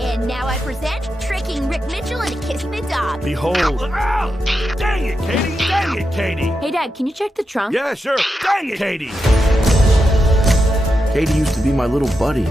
And now I present tricking Rick Mitchell into kissing the dog. Behold. Ow! Dang it, Katie! Dang it, Katie! Hey, Dad, can you check the trunk? Yeah, sure. Dang it, Katie! Katie used to be my little buddy.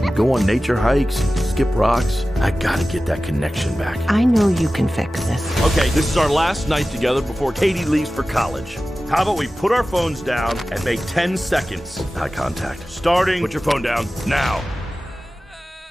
We'd go on nature hikes, skip rocks. I gotta get that connection back. I know you can fix this. Okay, this is our last night together before Katie leaves for college. How about we put our phones down and make 10 seconds eye contact? Starting. Put your phone down now.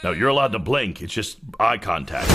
No, you're allowed to blink. It's just eye contact.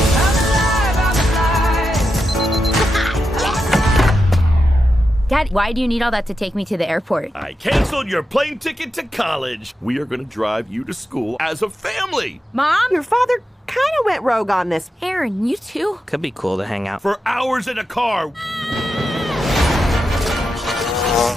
Dad, why do you need all that to take me to the airport? I canceled your plane ticket to college. We are gonna drive you to school as a family Mom? Your father kind of went rogue on this. Aaron, you too? Could be cool to hang out. for hours in a car.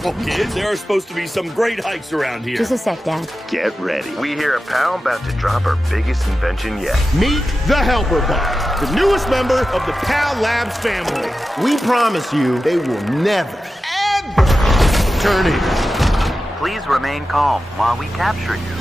Well, kids, there are supposed to be some great hikes around here. Just a sec, Dad. Get ready. We here a PAL about to drop our biggest invention yet. Meet the Helper Bot, the newest member of the PAL Labs family. We promise you they will never, ever turn in. Please remain calm while we capture you.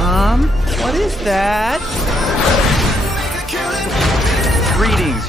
Mom, what is that?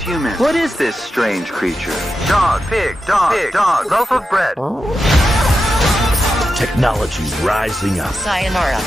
Greetings, humans. What is this strange creature? Dog, pig, dog, pig, dog, loaf of bread. Technology rising up. Sayonara.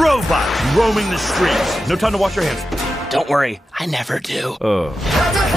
Robots roaming the streets. No time to wash your hands. Don't worry, I never do. Oh.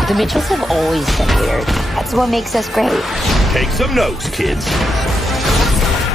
The Mitchells have always been weird. That's what makes us great. Take some notes, kids.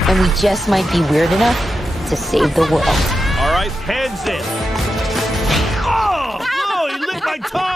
And we just might be weird enough to save the world. All right, hands in. My tongue.